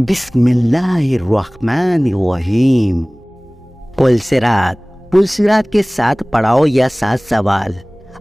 बिस्मिल्लाहिर्रहमानिर्रहीम। पुलसिरात। पुलसिरात के साथ पढ़ाओ या सात सवाल।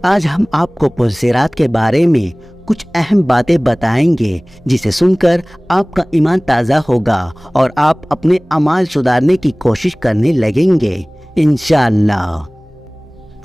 आज हम आपको पुलसिरात के बारे में कुछ अहम बातें बताएँगे, जिसे सुनकर आपका ईमान ताज़ा होगा और आप अपने अमाल सुधारने की कोशिश करने लगेंगे इनशाला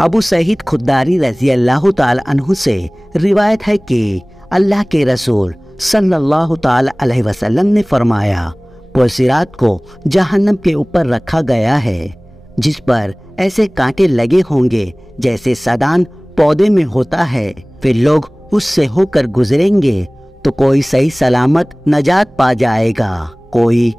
अबू सईद खुददारी रज़ी अल्लाह तु से रिवायत है कि अल्लाह के रसूल सल्लल्लाहु अलैहि वसल्लम ने फरमाया पुलसिरात को जहन्नम के ऊपर रखा गया है, जिस पर ऐसे कांटे लगे होंगे जैसे सदान पौधे में होता है, फिर लोग उससे होकर गुजरेंगे तो कोई सही सलामत नजात पा जाएगा, कोई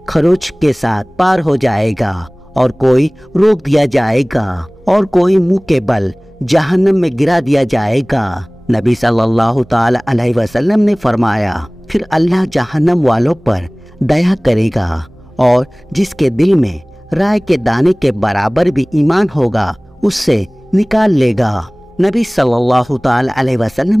खरोच के साथ पार हो जाएगा, और कोई रोक दिया जाएगा, और कोई मुँह के बल जहन्नम में गिरा दिया जाएगा। नबी सल्लल्लाहु अलैहि वसल्लम ने फरमाया, फिर अल्लाह जहन्नम वालों पर दया करेगा और जिसके दिल में राय के दाने के बराबर भी ईमान होगा, उससे निकाल लेगा। नबी सल्लल्लाहु अलैहि वसल्लम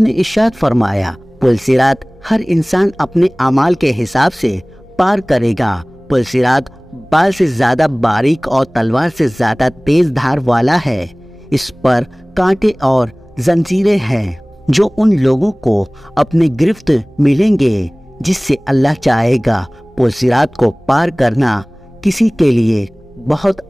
ने इशाद फरमाया, पुलसिरात हर इंसान अपने अमाल के हिसाब से पार करेगा। पुलसिरात बाल से ज़्यादा बारीक और तलवार से ज़्यादा तेज धार वाला है, इस पर कांटे और जंजीरें हैं। जो उन लोगों को अपने गिरफ्त मिलेंगे, जिससे अल्लाह चाहेगा पुलसिरात को पार करना किसी के लिए बहुत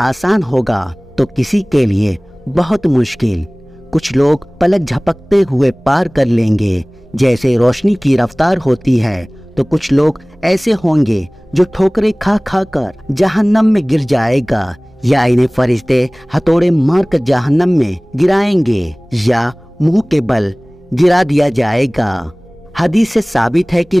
आसान होगा तो किसी के लिए बहुत मुश्किल। कुछ लोग पलक झपकते हुए पार कर लेंगे, जैसे रोशनी की रफ्तार होती है तो कुछ लोग ऐसे होंगे जो ठोकरे खा खा कर जहन्नम में गिर जाएगा, या इन्हें फरिश्ते हथौड़े मार कर जहन्नम में गिराएँगे, या मुँह के बल गिरा दिया जाएगा। हदीस से साबित है कि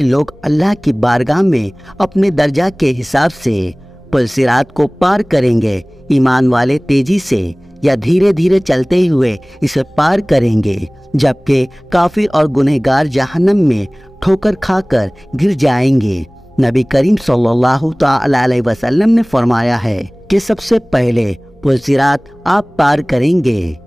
लोग अल्लाह की बारगाह में अपने दर्जा के हिसाब से पुलसिरात को पार करेंगे। ईमान वाले तेज़ी से या धीरे धीरे चलते हुए इसे पार करेंगे, जबकि काफिर और गुनहगार जहन्नम में ठोकर खाकर गिर जाएँगे। नबी करीम सल्लल्लाहु अलैहि वसल्लम ने फरमाया है कि सबसे पहले पुलसिरात आप पार करेंगे,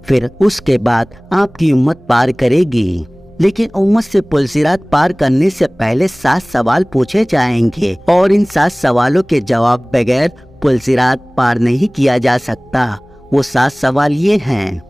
फिर उसके बाद आपकी उम्मत पार करेगी। लेकिन उम्मत से पुलसिरात पार करने से पहले सात सवाल पूछे जाएँगे, और इन सात सवालों के जवाब बगैर पुलसिरात पार नहीं किया जा सकता। वो सात सवाल ये हैं।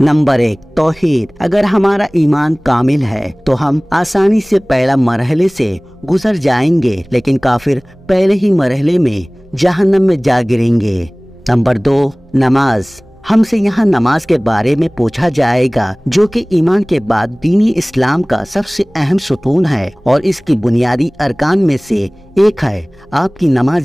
नंबर एक, तोहीद। अगर हमारा ईमान कामिल है तो हम आसानी से पहला मरहले से गुजर जाएँगे, लेकिन काफिर पहले ही मरहले में जहन्नम में जा गिरेंगे। नंबर दो, नमाज़। हमसे यहाँ नमाज़ के बारे में पूछा जाएगा, जो कि ईमान के बाद दीनी इस्लाम का सबसे अहम सुतून है और इसकी बुनियादी अरकान में से एक है। आपकी नमाज़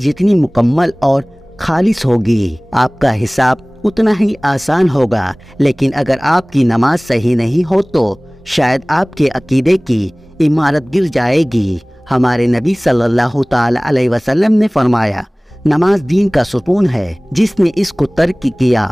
जितनी मुकम्मल और खालिश होगी, आपका हिसाब उतना ही आसान होगा। लेकिन अगर आपकी नमाज़ सही नहीं हो तो शायद आपके अकीदे की इमारत गिर जाएगी, हमारे नबी सल्लल्लाहु अलैहि वसल्लम ने फरमाया। नमाज़ दीन का सुकून है, जिसने इसको तर्क किया।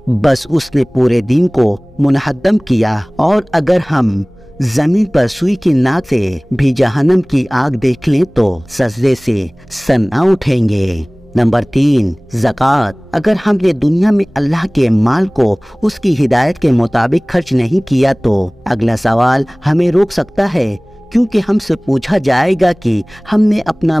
बस उसने पूरे दिन को मुनहदम किया। और अगर हम ज़मीन पर सुई की नाक से भी जहनम की आग देख लें तो सजदे से सन्ना उठेंगे। नंबर तीन, जक़ात। अगर हमने दुनिया में अल्लाह के माल को उसकी हिदायत के मुताबिक खर्च नहीं किया तो अगला सवाल हमें रोक सकता है, क्योंकि हमसे पूछा जाएगा कि हमने अपना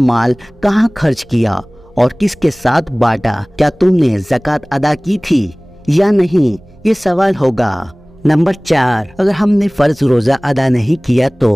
माल कहाँ खर्च किया। और किसके साथ बांटा? क्या तुमने जक़ात अदा की थी या नहीं? ये सवाल होगा। नंबर चार, अगर हमने फ़र्ज़ रोजा अदा नहीं किया तो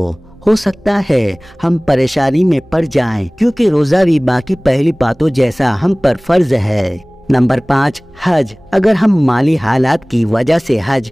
हो सकता है हम परेशानी में पड़ जाएँ, क्योंकि रोजा भी बाकी पहली बातों जैसा हम पर फ़र्ज़ है। नंबर पाँच, हज। अगर हम माली हालात की वजह से हज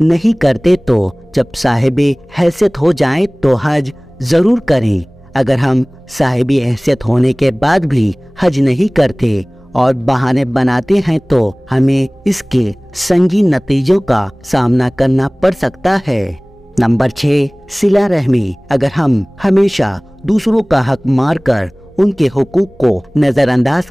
नहीं करते तो जब साहिब हैसियत हो जाए तो हज ज़रूर करें। अगर हम साहिबी हैसियत होने के बाद भी हज नहीं करते और बहाने बनाते हैं तो हमें इसके संगीन नतीजों का सामना करना पड़ सकता है। नंबर छः सिला रहमी। अगर हम हमेशा दूसरों का हक मारकर उनके हकूक को नज़रअंदाज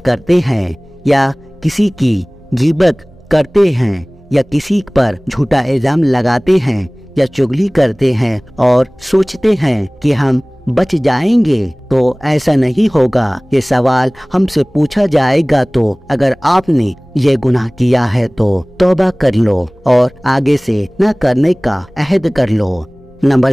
करते हैं या किसी की गिबत करते हैं या किसी पर झूठा इल्ज़ाम लगाते हैं या चुगली करते हैं और सोचते हैं कि हम बच जाएँगे तो ऐसा नहीं होगा। ये सवाल हमसे पूछा जाएगा तो अगर आपने ये गुनाह किया है तो तौबा कर लो और आगे से न करने का अहद कर लो। नंबर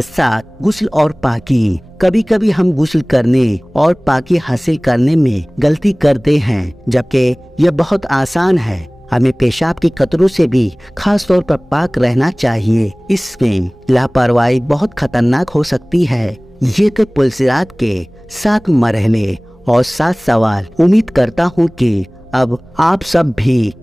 सात, गुस्ल और पाकी। कभी कभी हम गुस्ल करने और पाकी हासिल करने में गलती करते हैं, जबकि यह बहुत आसान है। हमें पेशाब के खतरों से भी खास तौर पर पाक रहना चाहिए। इसमें लापरवाही बहुत खतरनाक हो सकती है। ये तो पुलसिरात के सात मरहले और सात सवाल उम्मीद करता हूँ कि अब आप सब भी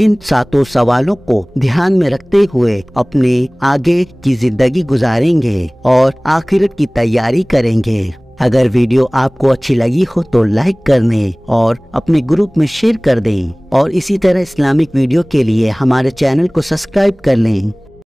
इन सातों सवालों को ध्यान में रखते हुए अपने आगे की ज़िंदगी गुजारेंगे और आखिरत की तैयारी करेंगे। अगर वीडियो आपको अच्छी लगी हो तो लाइक करने और अपने ग्रुप में शेयर कर दें। और इसी तरह इस्लामिक वीडियो के लिए हमारे चैनल को सब्सक्राइब कर लें।